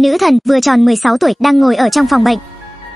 Nữ thần vừa tròn 16 tuổi đang ngồi ở trong phòng bệnh.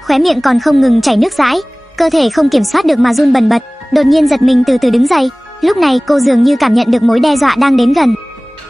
Khóe miệng còn không ngừng chảy nước dãi, cơ thể không kiểm soát được mà run bần bật, đột nhiên giật mình từ từ đứng dậy. Lúc này cô dường như cảm nhận được mối đe dọa đang đến gần.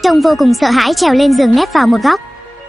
Trông vô cùng sợ hãi trèo lên giường nép vào một góc.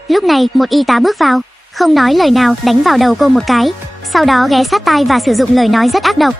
Lúc này, một y tá bước vào, không nói lời nào, đánh vào đầu cô một cái, sau đó ghé sát tai và sử dụng lời nói rất ác độc.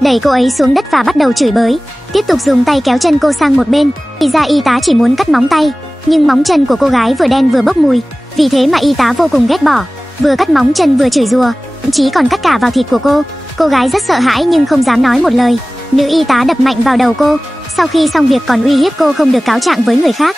Đẩy cô ấy xuống đất và bắt đầu chửi bới, tiếp tục dùng tay kéo chân cô sang một bên. Thì ra y tá chỉ muốn cắt móng tay, nhưng móng chân của cô gái vừa đen vừa bốc mùi, vì thế mà y tá vô cùng ghét bỏ, vừa cắt móng chân vừa chửi rủa, thậm chí còn cắt cả vào thịt của cô. Cô gái rất sợ hãi nhưng không dám nói một lời. Nữ y tá đập mạnh vào đầu cô, sau khi xong việc còn uy hiếp cô không được cáo trạng với người khác.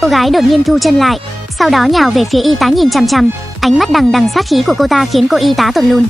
Cô gái đột nhiên thu chân lại, sau đó nhào về phía y tá nhìn chằm chằm, ánh mắt đằng đằng sát khí của cô ta khiến cô y tá tột lùn.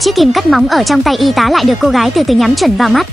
Chiếc kìm cắt móng ở trong tay y tá lại được cô gái từ từ nhắm chuẩn vào mắt.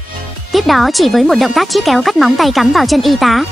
Tiếp đó chỉ với một động tác chiếc kéo cắt móng tay cắm vào chân y tá.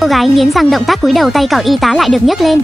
Cô gái nghiến răng động tác cúi đầu tay cỏ y tá lại được nhấc lên.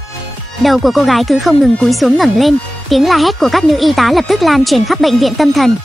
Đầu của cô gái cứ không ngừng cúi xuống ngẩng lên, tiếng la hét của các nữ y tá lập tức lan truyền khắp bệnh viện tâm thần.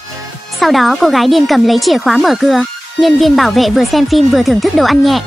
Sau đó cô gái điên cầm lấy chìa khóa mở cửa, nhân viên bảo vệ vừa xem phim vừa thưởng thức đồ ăn nhẹ.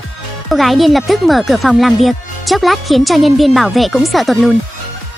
Cô gái điên lập tức mở cửa phòng làm việc, chốc lát khiến cho nhân viên bảo vệ cũng sợ tột lùn.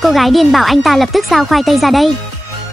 Cô gái điên bảo anh ta lập tức giao khoai tây ra đây.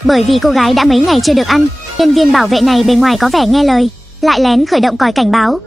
Bởi vì cô gái đã mấy ngày chưa được ăn, nhân viên bảo vệ này bề ngoài có vẻ nghe lời, lại lén khởi động còi cảnh báo.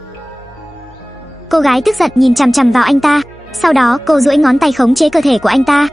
Cô gái tức giận nhìn chằm chằm vào anh ta, sau đó cô duỗi ngón tay khống chế cơ thể của anh ta.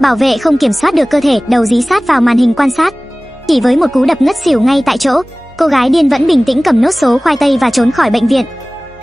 Bảo vệ không kiểm soát được cơ thể, đầu dí sát vào màn hình quan sát. Chỉ với một cú đập ngất xỉu ngay tại chỗ, cô gái điên vẫn bình tĩnh cầm nốt số khoai tây và trốn khỏi bệnh viện.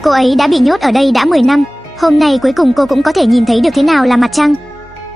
Cô ấy đã bị nhốt ở đây đã 10 năm, hôm nay cuối cùng cô cũng có thể nhìn thấy được thế nào là mặt trăng.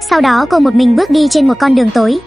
Sau đó cô một mình bước đi trên một con đường tối.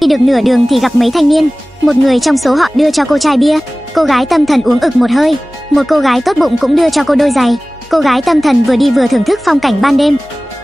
Đi được nửa đường thì gặp mấy thanh niên, một người trong số họ đưa cho cô chai bia, cô gái tâm thần uống ực một hơi, một cô gái tốt bụng cũng đưa cho cô đôi giày. Cô gái tâm thần vừa đi vừa thưởng thức phong cảnh ban đêm.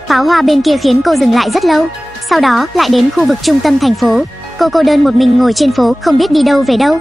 Pháo hoa bên kia khiến cô dừng lại rất lâu, sau đó lại đến khu vực trung tâm thành phố. Cô cô đơn một mình ngồi trên phố, không biết đi đâu về đâu.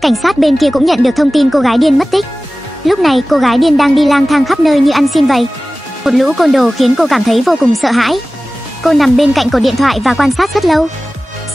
Cảnh sát bên kia cũng nhận được thông tin cô gái điên mất tích. Lúc này cô gái điên đang đi lang thang khắp nơi như ăn xin vậy. Một lũ côn đồ khiến cô cảm thấy vô cùng sợ hãi. Cô nằm bên cạnh cổ điện thoại và quan sát rất lâu.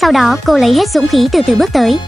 Sau đó cô lấy hết dũng khí từ từ bước tới.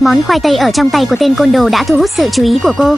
Món khoai tây ở trong tay của tên côn đồ đã thu hút sự chú ý của cô.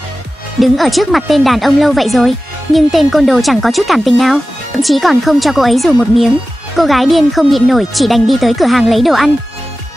Đứng ở trước mặt tên đàn ông lâu vậy rồi, nhưng tên côn đồ chẳng có chút cảm tình nào, thậm chí còn không cho cô ấy dù một miếng. Cô gái điên không nhịn nổi chỉ đành đi tới cửa hàng lấy đồ ăn.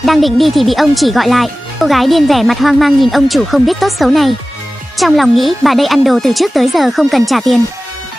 Đang định đi thì bị ông chỉ gọi lại. Cô gái điên vẻ mặt hoang mang nhìn ông chủ không biết tốt xấu này. Trong lòng nghĩ bà đây ăn đồ từ trước tới giờ không cần trả tiền.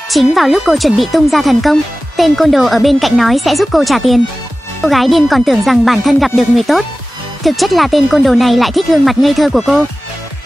Chính vào lúc cô chuẩn bị tung ra thần công, tên côn đồ ở bên cạnh nói sẽ giúp cô trả tiền. Cô gái điên còn tưởng rằng bản thân gặp được người tốt. Thực chất là tên côn đồ này lại thích gương mặt ngây thơ của cô.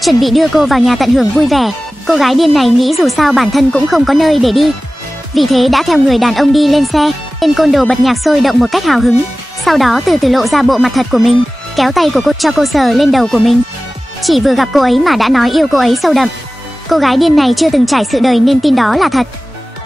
Chuẩn bị đưa cô vào nhà tận hưởng vui vẻ. Cô gái điên này nghĩ dù sao bản thân cũng không có nơi để đi. Vì thế đã theo người đàn ông đi lên xe. Tên côn đồ bật nhạc sôi động một cách hào hứng. Sau đó từ từ lộ ra bộ mặt thật của mình, kéo tay của cô cho cô sờ lên đầu của mình. Chỉ vừa gặp cô ấy mà đã nói yêu cô ấy sâu đậm. Cô gái điên này chưa từng trải sự đời nên tin đó là thật.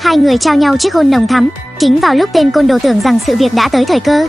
Hai người trao nhau chiếc hôn nồng thắm, chính vào lúc tên côn đồ tưởng rằng sự việc đã tới thời cơ.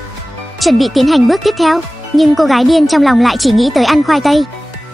Chuẩn bị tiến hành bước tiếp theo, nhưng cô gái điên trong lòng lại chỉ nghĩ tới ăn khoai tây.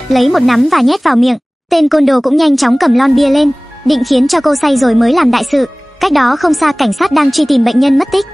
Lấy một nắm và nhét vào miệng, tên côn đồ cũng nhanh chóng cầm lon bia lên, định khiến cho cô say rồi mới làm đại sự. Cách đó không xa cảnh sát đang truy tìm bệnh nhân mất tích.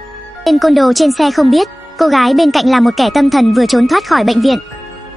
Tên côn đồ trên xe không biết, cô gái bên cạnh là một kẻ tâm thần vừa trốn thoát khỏi bệnh viện.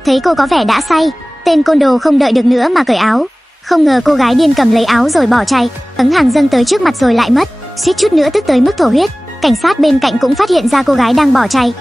Thấy cô có vẻ đã say, tên côn đồ không đợi được nữa mà cởi áo. Không ngờ cô gái điên cầm lấy áo rồi bỏ chạy, ấn hàng dâng tới trước mặt rồi lại mất, suýt chút nữa tức tới mức thổ huyết. Cảnh sát bên cạnh cũng phát hiện ra cô gái đang bỏ chạy.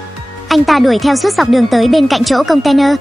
Anh ta đuổi theo suốt dọc đường tới bên cạnh chỗ container.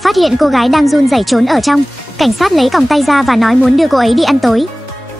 Phát hiện cô gái đang run rẩy trốn ở trong, cảnh sát lấy còng tay ra và nói muốn đưa cô ấy đi ăn tối.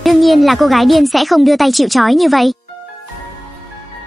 Đương nhiên là cô gái điên sẽ không đưa tay chịu trói như vậy.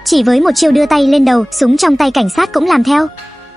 Chỉ với một chiêu đưa tay lên đầu, súng trong tay cảnh sát cũng làm theo.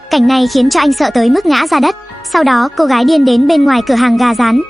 Cảnh này khiến cho anh sợ tới mức ngã ra đất. Sau đó, cô gái điên đến bên ngoài cửa hàng gà rán,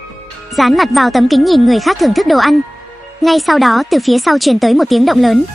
dán mặt vào tấm kính nhìn người khác thưởng thức đồ ăn. Ngay sau đó, từ phía sau truyền tới một tiếng động lớn.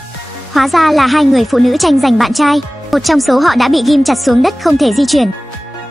Hóa ra là hai người phụ nữ tranh giành bạn trai, một trong số họ đã bị ghim chặt xuống đất không thể di chuyển.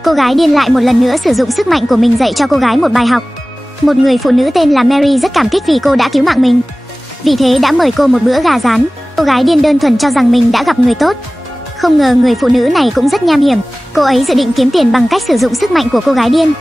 Cô gái điên lại một lần nữa sử dụng sức mạnh của mình dạy cho cô gái một bài học. Một người phụ nữ tên là Mary rất cảm kích vì cô đã cứu mạng mình. Vì thế đã mời cô một bữa gà rán. Cô gái điên đơn thuần cho rằng mình đã gặp người tốt. Không ngờ người phụ nữ này cũng rất nham hiểm. Cô ấy dự định kiếm tiền bằng cách sử dụng sức mạnh của cô gái điên.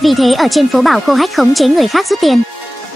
Vì thế ở trên phố bảo khô hách khống chế người khác rút tiền.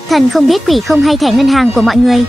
Thần không biết quỷ không hay thẻ ngân hàng của mọi người.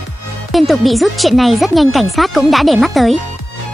Liên tục bị rút chuyện này rất nhanh cảnh sát cũng đã để mắt tới.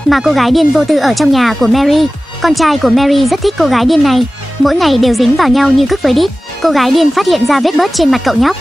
Mà cô gái điên vô tư ở trong nhà của Mary, con trai của Mary rất thích cô gái điên này, mỗi ngày đều dính vào nhau như cức với đít. Cô gái điên phát hiện ra vết bớt trên mặt cậu nhóc.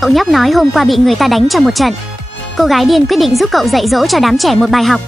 Cậu nhóc nói hôm qua bị người ta đánh cho một trận. cô gái điên quyết định giúp cậu dạy dỗ cho đám trẻ một bài học.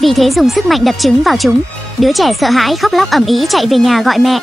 Vì thế dùng sức mạnh đập trứng vào chúng. Đứa trẻ sợ hãi khóc lóc ầm ĩ chạy về nhà gọi mẹ.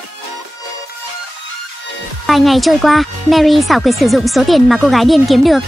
Vài ngày trôi qua, Mary xảo quyệt sử dụng số tiền mà cô gái điên kiếm được.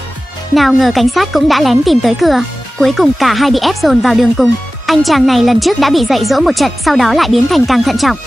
Nào ngờ cảnh sát cũng đã lén tìm tới cửa. Cuối cùng cả hai bị ép dồn vào đường cùng. Anh chàng này lần trước đã bị dạy dỗ một trận, sau đó lại biến thành càng thận trọng.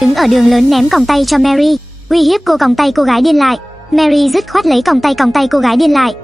Đứng ở đường lớn ném còng tay cho Mary, uy hiếp cô còng tay cô gái điên lại. Mary dứt khoát lấy còng tay còng tay cô gái điên lại.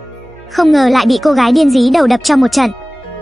Không ngờ lại bị cô gái điên dí đầu đập cho một trận.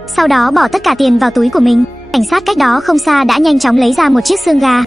Sau đó bỏ tất cả tiền vào túi của mình. Cảnh sát cách đó không xa đã nhanh chóng lấy ra một chiếc xương gà.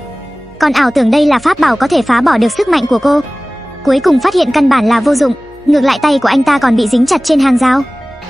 Còn ảo tưởng đây là pháp bảo có thể phá bỏ được sức mạnh của cô. Cuối cùng phát hiện căn bản là vô dụng, ngược lại tay của anh ta còn bị dính chặt trên hàng rào.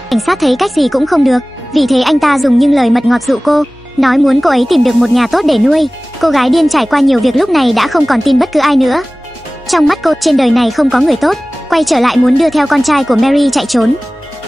Cảnh sát thấy cách gì cũng không được, vì thế anh ta dùng những lời mật ngọt dụ cô, nói muốn cô ấy tìm được một nhà tốt để nuôi. Cô gái điên trải qua nhiều việc lúc này đã không còn tin bất cứ ai nữa. Trong mắt cô trên đời này không có người tốt, quay trở lại muốn đưa theo con trai của Mary chạy trốn.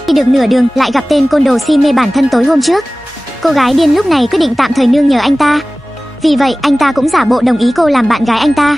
Khi được nửa đường lại gặp tên côn đồ si mê bản thân tối hôm trước. Cô gái điên lúc này quyết định tạm thời nương nhờ anh ta. Vì vậy anh ta cũng giả bộ đồng ý cô làm bạn gái anh ta.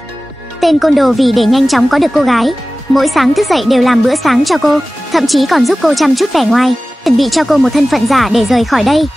Tên côn đồ vì để nhanh chóng có được cô gái, mỗi sáng thức dậy đều làm bữa sáng cho cô, thậm chí còn giúp cô chăm chút vẻ ngoài, chuẩn bị cho cô một thân phận giả để rời khỏi đây.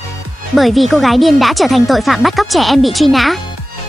Bởi vì cô gái điên đã trở thành tội phạm bắt cóc trẻ em bị truy nã.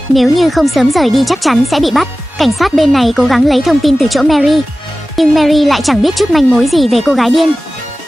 Nếu như không sớm rời đi chắc chắn sẽ bị bắt. Cảnh sát bên này cố gắng lấy thông tin từ chỗ Mary, nhưng Mary lại chẳng biết chút manh mối gì về cô gái điên.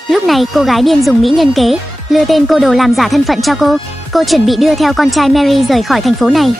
Lúc này, cô gái điên dùng mỹ nhân kế, lừa tên cô đồ làm giả thân phận cho cô. Cô chuẩn bị đưa theo con trai Mary rời khỏi thành phố này.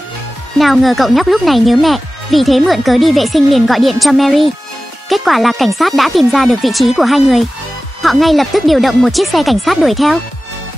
Nào ngờ cậu nhóc lúc này nhớ mẹ, vì thế mượn cớ đi vệ sinh liền gọi điện cho Mary. Kết quả là cảnh sát đã tìm ra được vị trí của hai người. Họ ngay lập tức điều động một chiếc xe cảnh sát đuổi theo.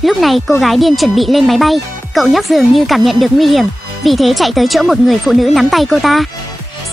Lúc này cô gái điên chuẩn bị lên máy bay, cậu nhóc dường như cảm nhận được nguy hiểm, vì thế chạy tới chỗ một người phụ nữ nắm tay cô ta.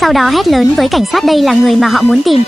Sau đó hét lớn với cảnh sát đây là người mà họ muốn tìm.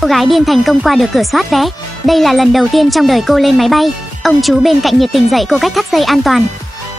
Cô gái điên thành công qua được cửa soát vé. Đây là lần đầu tiên trong đời cô lên máy bay. Ông chú bên cạnh nhiệt tình dạy cô cách thắt dây an toàn.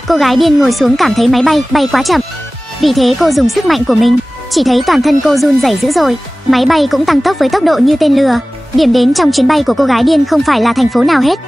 Cô gái điên ngồi xuống cảm thấy máy bay bay quá chậm. Vì thế cô dùng sức mạnh của mình, chỉ thấy toàn thân cô run rẩy dữ dội, máy bay cũng tăng tốc với tốc độ như tên lừa. Điểm đến trong chuyến bay của cô gái điên không phải là thành phố nào hết,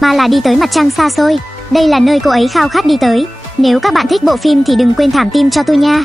mà là đi tới mặt trăng xa xôi. Đây là nơi cô ấy khao khát đi tới. Nếu các bạn thích bộ phim thì đừng quên thảm tim cho tôi nha.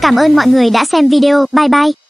Cảm ơn mọi người đã xem video. Bye bye.